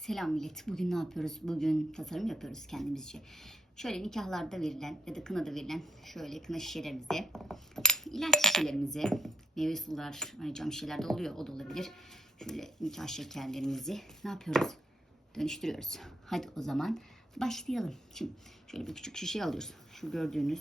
Selam millet. Bugün ne yapıyoruz? Bugün tasarım yapıyoruz kendimizce. Şöyle nikahlarda verilen ya da kınada verilen şöyle kına şişelerimize, ilaç şişelerimize, meyve sular, hani cam şişeler de oluyor, o da olabilir. Şöyle nikah şekerlerimizi ne yapıyoruz? Dönüştürüyoruz. Hadi o zaman başlayalım. Şimdi şöyle bir küçük şişe alıyoruz. Şu gördüğünüz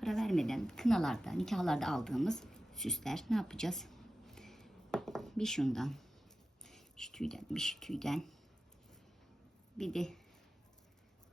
para vermeden kınalarda, nikahlarda aldığımız süsler ne yapacağız? Bir şundan, şu tüyden, bir tüyden, bir de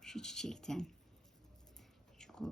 şu çiçekten. Ama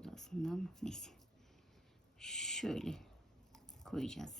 neyse. Şöyle koyacağız.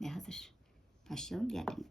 Ve hazır. Başlayalım diğerlerine.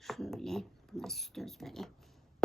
Şöyle bunları süslüyoruz böyle.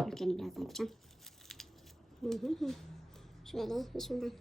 Ülkeni biraz yapacağım. Şöyle bir şundan.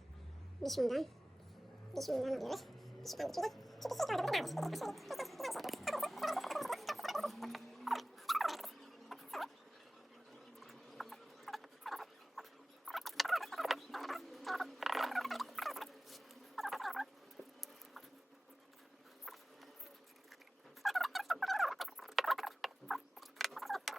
Bir şundan. Bir şundan alıyoruz. Bir şundan dikiyoruz. Çünkü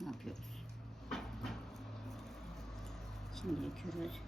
ne yapıyoruz? Şimdi döküyoruz.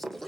Şimdi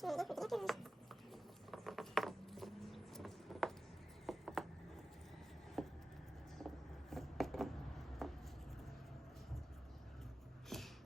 şöyle de yapıyoruz.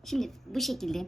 Şimdi bu şekilde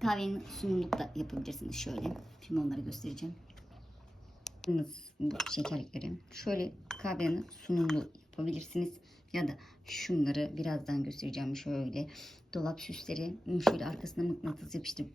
kahvenin sunumluk da yapabilirsiniz şöyle. Şimdi onları göstereceğim. Bu şekerlikleri şöyle kahvenin sunumlu yapabilirsiniz. Ya da şunları birazdan göstereceğim şöyle dolap süsleri şöyle arkasına mıknatıs yapıştırıp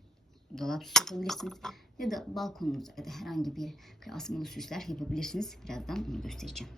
dolap süsü yapabilirsiniz. Ya da balkonunuza ya da herhangi bir asmalı süsler yapabilirsiniz. Birazdan onu göstereceğim.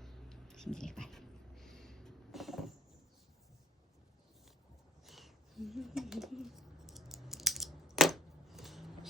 Şimdilik ben.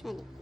Şöyle.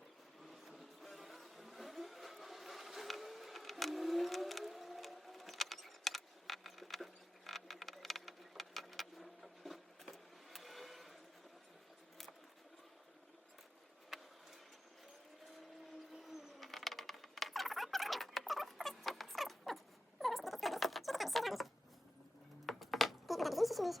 Şişimiz.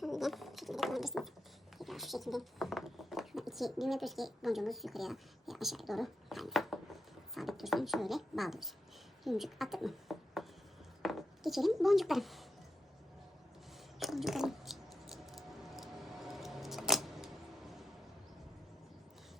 Şöyle şekilde kullanabilirsiniz. Tekrar şu şekilde. İki düğüm yapıyoruz ki boncuğumuz yukarıya ve aşağıya doğru kaynıyor. Sabit dursun. Şöyle bağlıyoruz. Düğümcük attık mı? Geçelim boncuklara. Boncukları.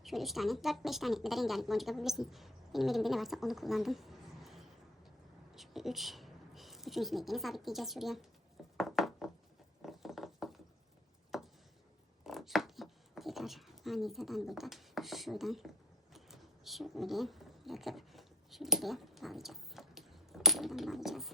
Şöyle üç tane, dört beş tane ya da rengarenk boncuk yapabilirsiniz. Benim elimde ne varsa onu kullandım. Şöyle üç. Üçüncüsünü eklerini sabitleyeceğiz şuraya. Aynı hizadan burada şuradan şöyle bırakıp şöyle buraya bağlayacağız. Şuradan bağlayacağız.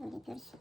Böyle yapıyoruz.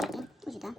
Şöyle ucu da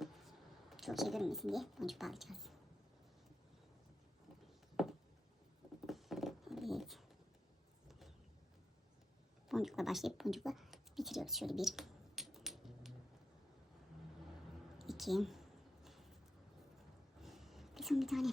çok şey görünmesin diye boncuk bağlayacağız. Evet. Boncukla başlayıp boncukla bitiriyoruz. Şöyle bir, iki, bir son bir tane,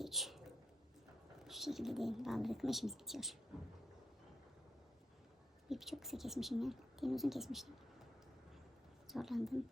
üç. Şu şekilde de mı işimiz bitiyor. Bir çok kısa kesmişim ya. Diğerini uzun kesmiştim. Zorlandım.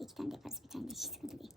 İki tane de yaparız. Bir tane de hiç sıkıntı değil.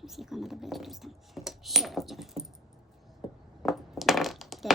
Şimdi silikonla da buraya tutuyoruz. Tamam. Şöyle olacak. Dön.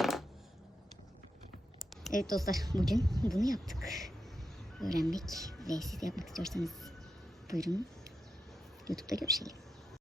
Evet dostlar bugün bunu yaptık. Öğrenmek ve siz de yapmak istiyorsanız buyurun. Youtube'da görüşelim.